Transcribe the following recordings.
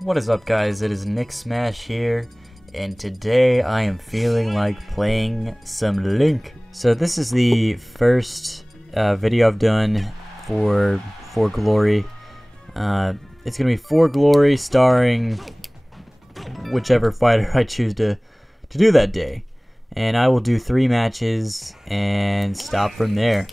What is up guys, it is Nick Smash here, and today I am feeling like playing some Link. So this is the first uh, video I've done for For Glory. Uh, it's gonna be For Glory starring whichever fighter I choose to, to do that day. And I will do three matches and stop from there.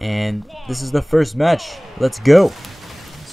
And this is the first match. Let's go!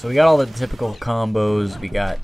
So we got all the typical combos. We got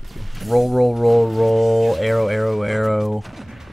roll, roll, roll, roll, arrow, arrow, arrow,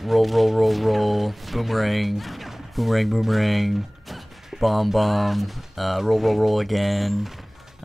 roll, roll, roll, roll, boomerang, boomerang, boomerang, bomb, bomb, uh, roll, roll, roll again.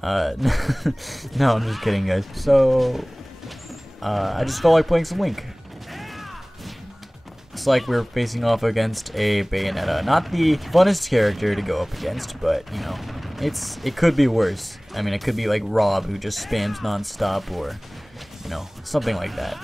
Uh, no, I'm just kidding, guys. So, uh, I just felt like playing some Link. It's like we're facing off against a Bayonetta. Not the funnest character to go up against, but, you know, it's it could be worse. I mean, it could be like Rob, who just spams nonstop, or, you know, something like that.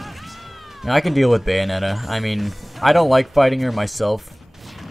Now, I can deal with Bayonetta. I mean, I don't like fighting her myself,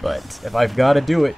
but if I've got to do it,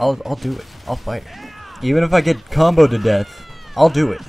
I'll, I'll do it. I'll fight her. Even if I get comboed to death, I'll do it.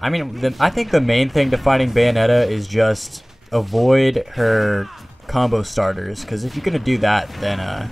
I mean, the, I think the main thing to fighting Bayonetta is just avoid her combo starters, because if you're going to do that, then, uh,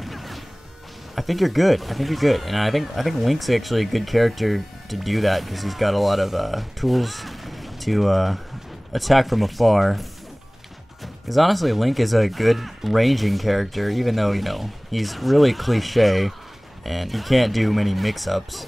I think you're good. I think you're good, and I think I think Link's actually a good character to do that because he's got a lot of uh, tools to uh, attack from afar. Because honestly, Link is a good ranging character, even though you know he's really cliche and he can't do many mix-ups.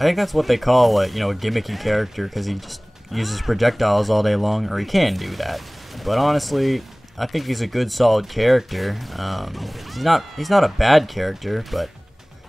I think that's what they call a you know a gimmicky character because he just uses projectiles all day long, or he can do that. But honestly, I think he's a good, solid character. Um, he's not he's not a bad character, but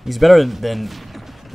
he's better than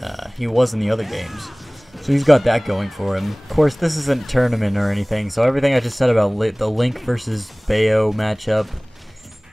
uh, he was in the other games. So he's got that going for him. Of course, this isn't tournament or anything, so everything I just said about the Link versus Bayo matchup,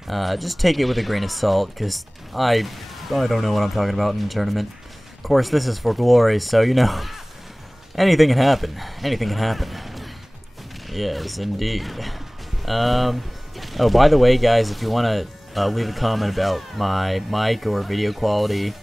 uh, just take it with a grain of salt, because I, I don't know what I'm talking about in tournament. Of course, this is for glory, so you know, anything can happen. Anything can happen. Yes, indeed. Um, Oh, by the way, guys, if you want to uh, leave a comment about my mic or video quality,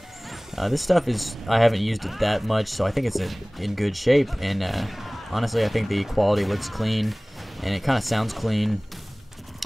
uh, this stuff is, I haven't used it that much, so I think it's in, in good shape, and uh, honestly, I think the quality looks clean, and it kind of sounds clean.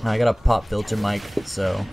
I got a pop filter mic, so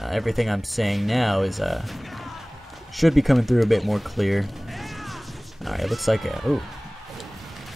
uh, everything I'm saying now is, uh, should be coming through a bit more clear. Alright, looks like, a, ooh,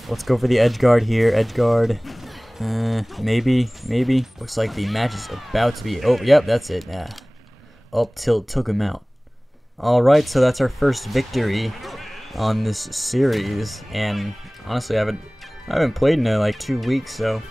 let's go for the edge guard here, edge guard. Uh, maybe, maybe. Looks like the match is about to be. Oh, yep, that's it. Up tilt took him out. Alright, so that's our first victory on this series. And honestly, I haven't I haven't played in uh, like two weeks, so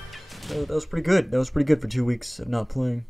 that was pretty good. That was pretty good for two weeks of not playing.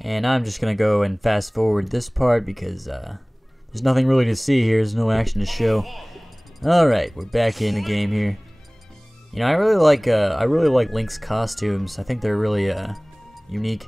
And I'm just gonna go and fast forward this part because uh, there's nothing really to see here. There's no action to show. Alright, we're back in the game here. You know, I really like uh, I really like Link's costumes. I think they're really uh, unique.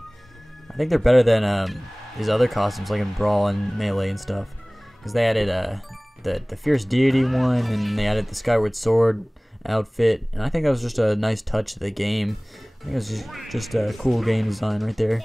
I think they're better than um, his other costumes, like in Brawl and Melee and stuff. Because they added uh, the the Fierce Deity one, and they added the Skyward Sword outfit, and I think that was just a nice touch to the game. I think it was just, just a cool game design right there.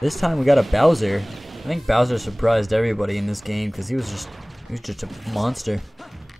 This time we got a Bowser. I think Bowser surprised everybody in this game because he was just he was just a monster.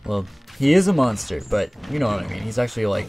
Well, he is a monster, but you know what I mean. He's actually like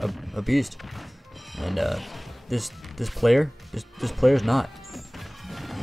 a, a beast. And uh, this this player, this this player's not.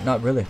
Not really.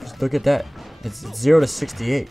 Just look at that. It's zero to 68,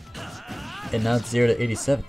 and now it's zero to 87.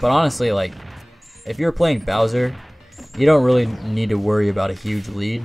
But honestly, like, if you're playing Bowser, you don't really need to worry about a huge lead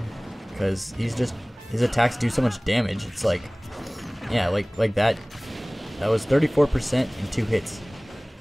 because he's just his attacks do so much damage. It's like, yeah, like like that. That was 34% in two hits.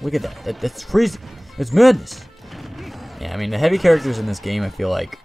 Look at that. that that's crazy. It's madness. Yeah, I mean the heavy characters in this game, I feel like,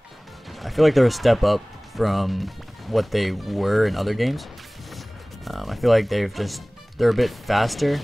I feel like they're a step up from what they were in other games. Um, I feel like they've just they're a bit faster.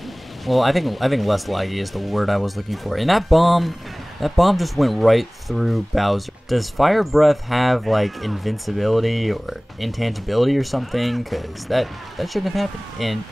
Well, I think I think less laggy is the word I was looking for. And that bomb, that bomb just went right through Bowser. Does Fire Breath have like invincibility or intangibility or something? Cause that that shouldn't have happened. And,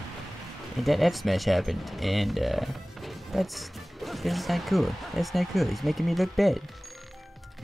and that F smash happened. And uh, that's that's not cool. That's not cool. He's making me look bad.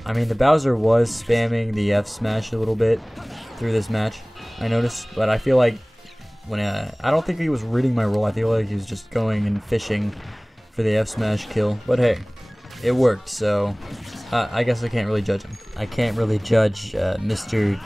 I mean, the Bowser was spamming the F smash a little bit through this match. I noticed, but I feel like when uh, I don't think he was reading my roll. I feel like he was just going and fishing for for the F smash kill, but hey, it worked, so uh, I guess I can't really judge him. I can't really judge uh, Mr.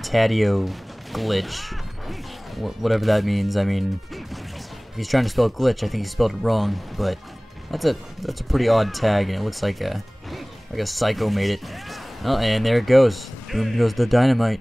Tadio Glitch, wh whatever that means. I mean, if he's trying to spell glitch, I think he spelled it wrong, but that's a that's a pretty odd tag, and it looks like a like a psycho made it. Oh, and there it goes. Boom goes the dynamite.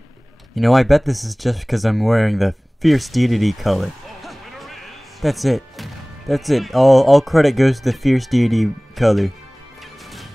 You know, I bet this is just because I'm wearing the Fierce Deity color. That's it. That's it. All all credit goes to the Fierce Deity color.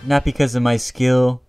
Not because of my skill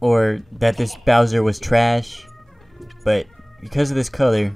or that this Bowser was trash, but because of this color,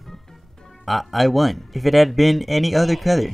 I, I won. If it had been any other color,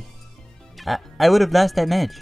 I, I would have lost that match.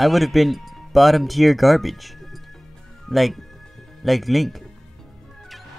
I would have been bottom tier garbage. Like, like Link.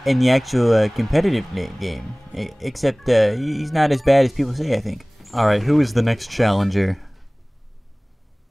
In the actual uh, competitive game. except uh, he's not as bad as people say, I think. Alright, who is the next challenger?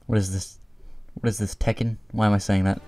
What is this? What is this, Tekken? Why am I saying that?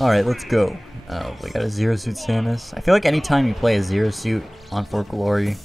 Alright, let's go. Oh, we got a Zero Suit Samus. I feel like anytime you play a Zero Suit on For Glory,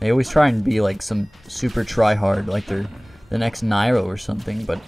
they always try and be like some super try-hard, like they're the next Nairo or something, but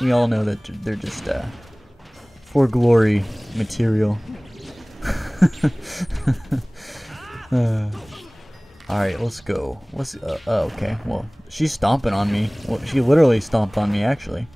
we all know that they're just uh, For Glory material. uh, Alright, let's go. Let's, uh, oh, okay. Well, she's stomping on me. Well, she literally stomped on me, actually.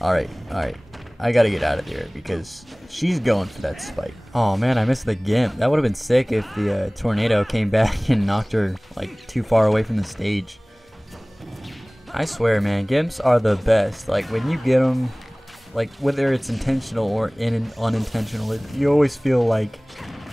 Alright, alright. I gotta get out of here because she's going for that spike. Oh man, I missed the Gimp. That would have been sick if the uh, tornado came back and knocked her like too far away from the stage. I swear, man, Gimps are the best. Like when you get them, like whether it's intentional or in unintentional, it, you always feel like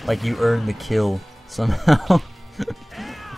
like you earned the kill somehow.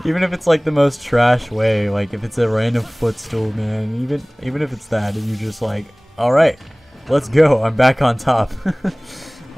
even if it's like the most trash way, like if it's a random footstool, man, even even if it's that, and you're just like, all right, Let's go. I'm back on top. I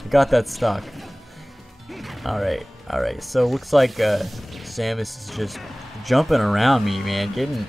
got that stock. Alright, alright. So it looks like uh, Samus is just jumping around me, man. Getting,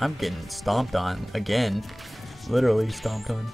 I'm getting stomped on again. Literally stomped on.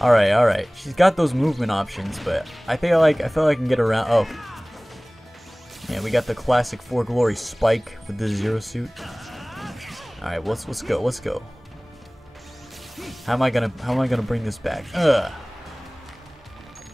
Alright, alright. She's got those movement options, but I feel like I feel like I can get around. Oh. Yeah, we got the classic For Glory spike with the zero suit. Alright, let's let's go, let's go. How am I gonna how am I gonna bring this back? Ugh.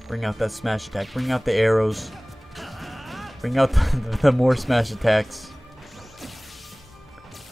Bring out that smash attack. Bring out the arrows. Bring out the, the more smash attacks.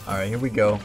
Alright, here we go.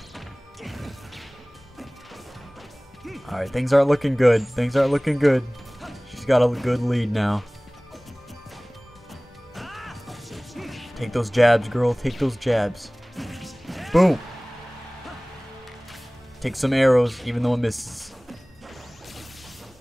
Alright, things aren't looking good. Things aren't looking good. She's got a good lead now. Take those jabs, girl. Take those jabs. Boom. Take some arrows, even though it misses.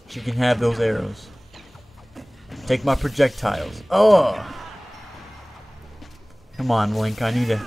She can have those arrows. Take my projectiles. Oh! Come on, Link, I need to...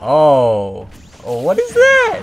Oh! Oh, what is that?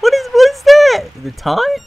What is, what is that? The taunt?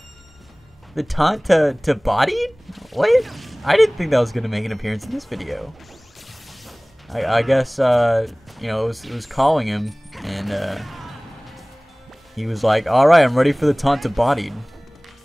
The taunt to, to body? What? I didn't think that was going to make an appearance in this video. I, I guess, uh, you know, it was, it was calling him, and, uh, he was like, alright, I'm ready for the taunt to bodied.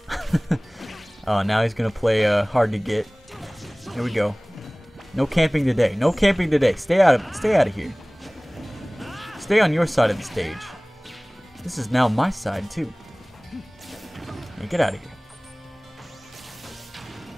oh, now he's going to play uh, hard to get. Here we go. No camping today. No camping today. Stay out of stay out of here. Stay on your side of the stage. This is now my side too. Get out of here.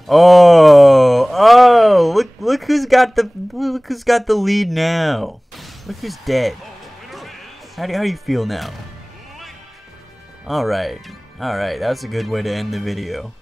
Oh, oh, look look who's got the look who's got the lead now. Look who's dead. How do how do you feel now? Alright, alright, that's a good way to end the video.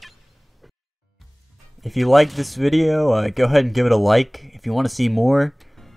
If you liked this video, uh, go ahead and give it a like. If you want to see more,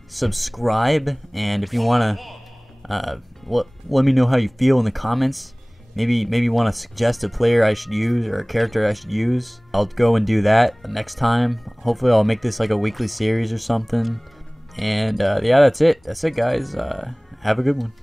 subscribe. And if you want to, uh, let, let me know how you feel in the comments. Maybe maybe you want to suggest a player I should use or a character I should use. I'll go and do that next time. Hopefully I'll make this like a weekly series or something. And uh, yeah, that's it. That's it, guys. Uh, have a good one.